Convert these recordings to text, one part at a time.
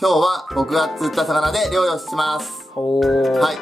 今日は僕が釣った魚で料理をします。はい。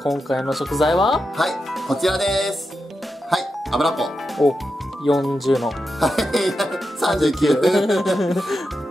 今回の食材は？はい。こちらです。はい。油子お40の。はい。39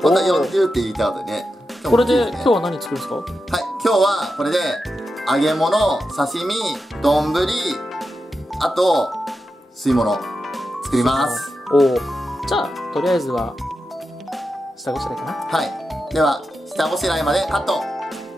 本当は40って言いたかったね。これで今日はは何作るんですか？はい。今日はこれで揚げ物刺身丼あと吸い物作ります。おおじゃあとりあえずは下ごしらえかな。はい。では下ごしらえまでカット。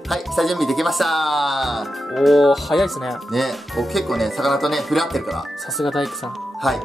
はい下準備できました。おお早いですね。ね僕結構ね魚とね触れ合ってるから。さすが大工さん。はい。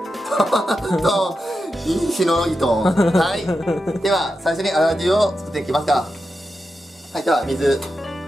といい日のいとはい。では最初に粗塩を作っていきますか。はいでは水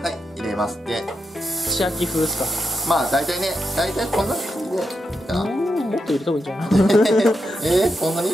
はい入れますで串焼き風ですまあ大体ね大体こんな感じで。いいかなもっと入れた方がいいんじゃない？えー、こんなに？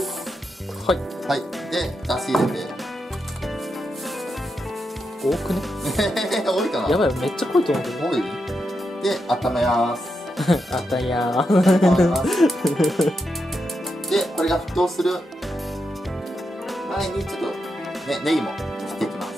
はい。はい。でだし入れて多くね？多いかな。やばいめっちゃ濃いと思うけど。多い？で温めます。温めます。でこれが沸騰する。前にちょっとねネギも切っていきます。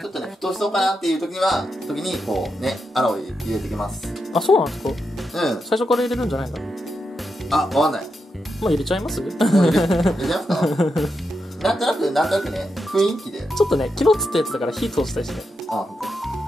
ちょっとね沸騰しそうかなっていう時には時にこうねアラを入れていきます。あそうなんですか？うん。最初から入れるんじゃないんだあわかんない。もう入れちゃいます？もう入れ入れちゃいますかなんとなくなんとなくね。雰囲気で。ちょっとね昨日釣ったやつだから火通したりしてあ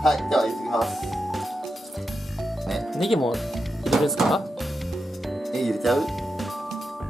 はい。では入れていきます。ね。ネギも入れるんですか？え入れちゃう？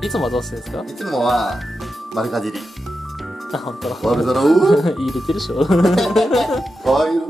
いつもはどうしてですか？いつもは丸かじり。あ本当だ。ワールドロー入れてるでしょ。ワイルド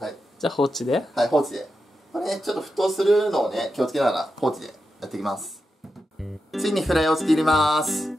はい。じゃあ放置で。はい放置で。これねちょっと沸騰するのをね気をつけながら放置でやっていきます。次にフライを作ります。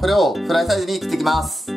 これをフライサイズに切っていきます。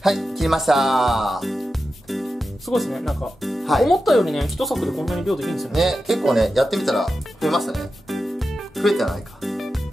はい切りました。すごいですね。なんか、はい。思ったよりね一作でこんなに量できるんですよね。ね結構ねやってみたら増えましたね。増えてはないか。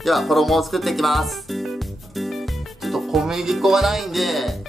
では衣を作っていきます。ちょっと小麦粉がないんで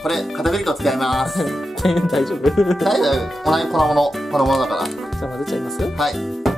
これ片栗粉使います。大丈夫？じ大丈夫？同じ粉物粉物だから。ゃあ混ぜちゃいます？はい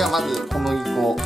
ではまず小麦粉を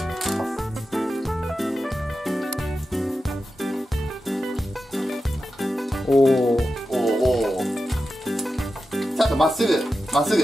おおおー。おー。ちゃんとまっすぐまっすぐ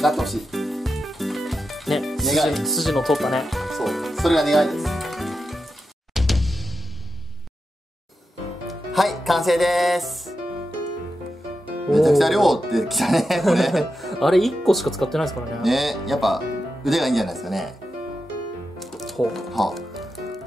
なってほしい。ね願い筋筋の通ったね。そう。それが願いです。はい完成です。めちゃくちゃ量出てきたねこれ。あれ1個しか使ってないですからね。ねやっぱ腕がいいんじゃないですかね。ほう。は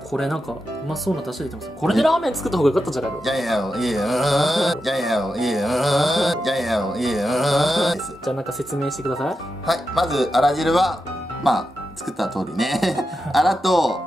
これなんかうまそうな出汁出てます。これでラーメン作った方がよかったんじゃないの？いやいやいやいやいやいやいやいやいやいやじゃあなんか説明してくださいはいまずあら汁はまあ作った通りねあらと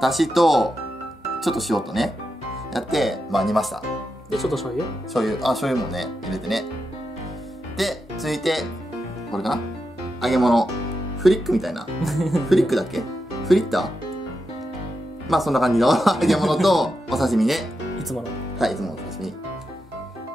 だしとちょっと塩とねやってまあ煮ましたでちょっと醤油醤油あ醤油もね入れてねで続いてこれかな揚げ物フリックみたいな。フリックだっけ？フリッター？まあそんな感じの 揚げ物とお刺身ね。いつもの。はいいつものお刺身。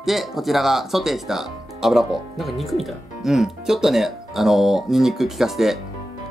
でこちらがソテーした油粉なんか肉みたい。うん。ちょっとねあのー、ニンニク効かして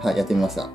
はいやってみました。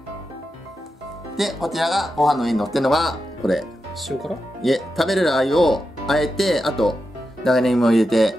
でこちらがご飯の上に乗ってるのがこれ。塩辛？いえ食べれる鮎をあえてあと長ネギも入れて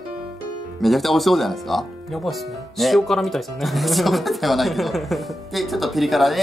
めちゃくちゃ美味しそうじゃないですかやばいっすね。ね。塩辛みたいですよね。そうではないけど。でちょっとピリ辛で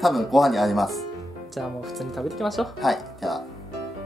多分ご飯に合います。じゃあもう普通に食べていきましょう。はい。では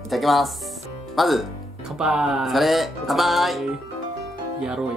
いただきます。まず乾杯。お疲れ乾杯。やろうや。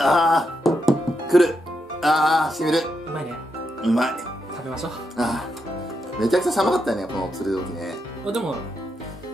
あーくる。あーしみる。うまいね。うまい。食べましょう。あーめちゃくちゃ寒かったよねこの釣る時ね。あでも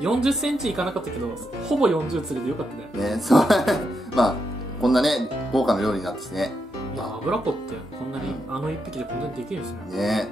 40センチいかなかったけどほぼ40釣れてよかったね。ねそう。まあこんなね豪華な料理になったしね。いや油子ってこんなに、あの一匹でこんなにできるんですね。ね。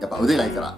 やっぱ腕がいいから。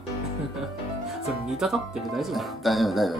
それ煮立たってる大丈夫かな。大丈夫大丈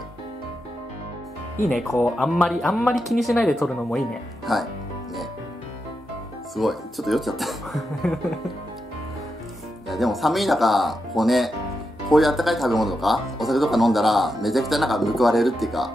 いいねこうあんまりあんまり気にしないで撮るのもいいね。夫はい。ね。すごい。ちょっと酔っちゃった。いやでも寒い中こうねこういうあったかい食べ物とかお酒とか飲んだらめちゃくちゃなんか報われるっていうか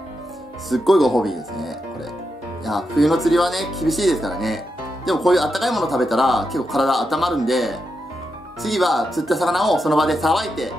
すっごいご褒美ですねこれ。いや冬の釣りはね厳しいですからね。でもこういうあったかいもの食べたら結構体温まるんで次は釣った魚をその場でさばいて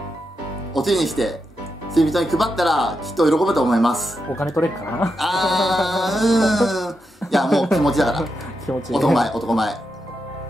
おつゆにして釣り人に配ったらきっと喜ぶと思います。お金取れるかな。あーうーん。いやもう気持ちだから。気持ちいい男前男前。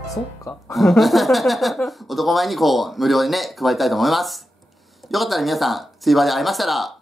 そっか。男前にこう無料でね配りたいと思いますよかったら皆さん釣り場で会いましたら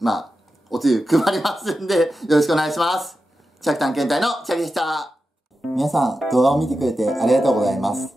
まあおつゆ配りますんでよろしくお願いします。千秋探検隊の千秋でした。皆さん動画を見てくれてありがとうございます。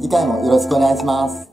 次回もよろしくお願いします。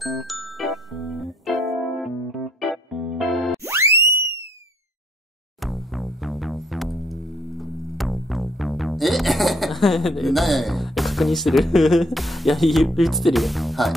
え？何？何何確認してる。いや映ってるよ。はい。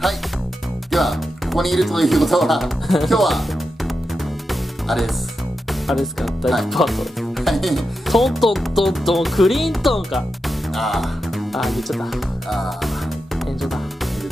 はい。では、ここにいるということは、今日は、あれです。あれですか？大はいパート、はい。トントントントンクリントンかああー言っちゃっあ、あた炎上だ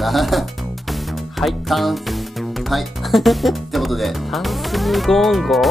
あ、だ。はいタン、はい。ってことで、タンスムゴンゴ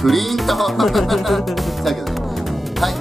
クリーンと、だけどね。はい。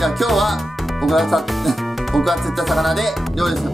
じゃあ今日は、僕がさ、僕が釣った魚で料理する。